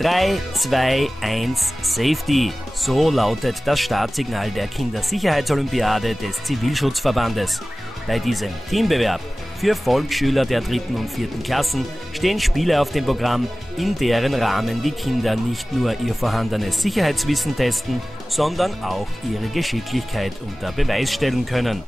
3, 2, 1, Safety. So lautet das Startsignal der Kindersicherheitsolympiade des Zivilschutzverbandes. Bei diesem Teambewerb für Volksschüler der dritten und vierten Klassen stehen Spiele auf dem Programm, in deren Rahmen die Kinder nicht nur ihr vorhandenes Sicherheitswissen testen, sondern auch ihre Geschicklichkeit unter Beweis stellen können.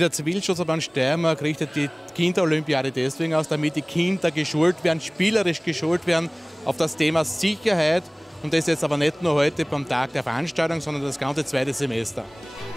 Der Zivilschutzverband Steiermark richtet die Kinderolympiade deswegen aus, damit die Kinder geschult werden, spielerisch geschult werden auf das Thema Sicherheit. Und das jetzt aber nicht nur heute beim Tag der Veranstaltung, sondern das ganze zweite Semester.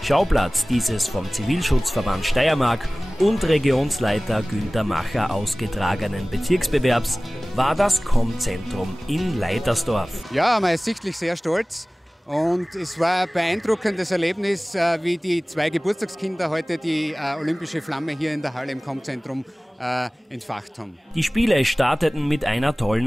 Schauplatz dieses vom Zivilschutzverband Steiermark und Regionsleiter Günter Macher ausgetragenen Bezirksbewerbs war das Com-Zentrum in Leitersdorf. Ja, man ist sichtlich sehr stolz. Und es war ein beeindruckendes Erlebnis, äh, wie die zwei Geburtstagskinder heute die äh, olympische Flamme hier in der Halle im Com-Zentrum äh, entfacht haben. Die Spiele starteten mit einer tollen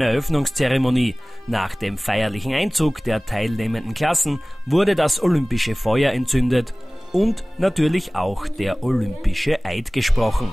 Eröffnungszeremonie. Nach dem feierlichen Einzug der teilnehmenden Klassen wurde das olympische Feuer entzündet und natürlich auch der olympische Eid gesprochen.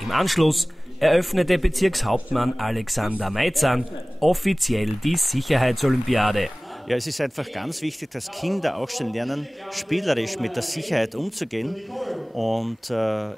Im Anschluss eröffnete Bezirkshauptmann Alexander Meizan offiziell die Sicherheitsolympiade. Ja, es ist einfach ganz wichtig, dass Kinder auch schon lernen, spielerisch mit der Sicherheit umzugehen. Und äh,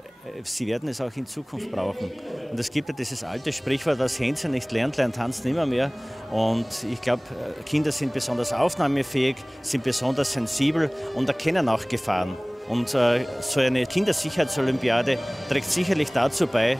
sie werden es auch in Zukunft brauchen. Und es gibt ja dieses alte Sprichwort, was Hänse nicht lernt, lernt Hans nimmer mehr. Und ich glaube, äh, Kinder sind besonders aufnahmefähig, sind besonders sensibel und erkennen auch Gefahren. Und äh, so eine Kindersicherheitsolympiade trägt sicherlich dazu bei,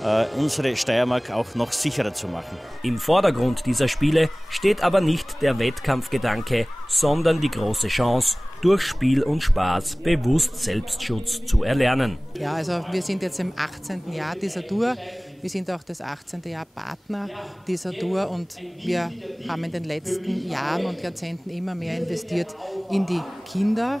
unsere Steiermark auch noch sicherer zu machen. Im Vordergrund dieser Spiele steht aber nicht der Wettkampfgedanke, sondern die große Chance, durch Spiel und Spaß bewusst Selbstschutz zu erlernen. Ja, also wir sind jetzt im 18. Jahr dieser Tour. Wir sind auch das 18. Jahr Partner dieser Tour und wir haben in den letzten Jahren und Jahrzehnten immer mehr investiert in die Kinder,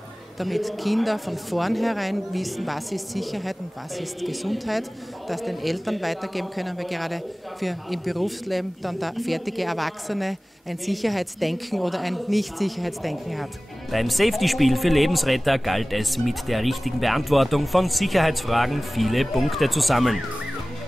damit Kinder von vornherein wissen, was ist Sicherheit und was ist Gesundheit, das den Eltern weitergeben können, weil gerade für im Berufsleben dann der fertige Erwachsene ein Sicherheitsdenken oder ein Nicht-Sicherheitsdenken hat. Beim Safety-Spiel für Lebensretter galt es mit der richtigen Beantwortung von Sicherheitsfragen viele Punkte zu sammeln.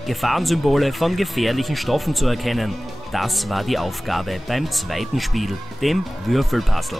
Gefahrensymbole von gefährlichen Stoffen zu erkennen, das war die Aufgabe beim zweiten Spiel, dem Würfelpuzzle.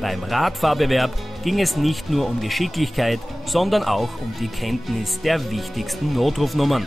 Beim Radfahrbewerb ging es nicht nur um Geschicklichkeit, sondern auch um die Kenntnis der wichtigsten Notrufnummern.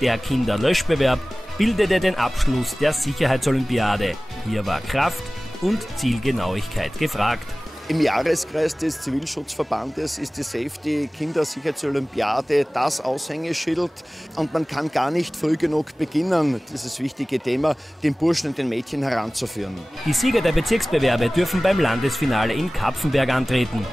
Der Kinderlöschbewerb bildete den Abschluss der Sicherheitsolympiade. Hier war Kraft und Zielgenauigkeit gefragt. Im Jahreskreis des Zivilschutzverbandes ist die Safety Kindersicherheitsolympiade das Aushängeschild und man kann gar nicht früh genug beginnen, dieses wichtige Thema den Burschen und den Mädchen heranzuführen. Die Sieger der Bezirksbewerbe dürfen beim Landesfinale in Kapfenberg antreten.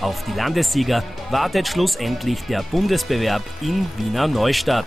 Auf die Landessieger wartet schlussendlich der Bundesbewerb in Wiener Neustadt.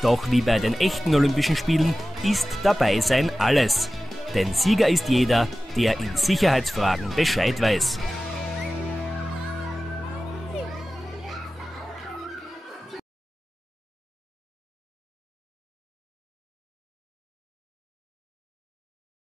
Doch wie bei den echten Olympischen Spielen ist dabei sein alles. Denn Sieger ist jeder, der in Sicherheitsfragen Bescheid weiß.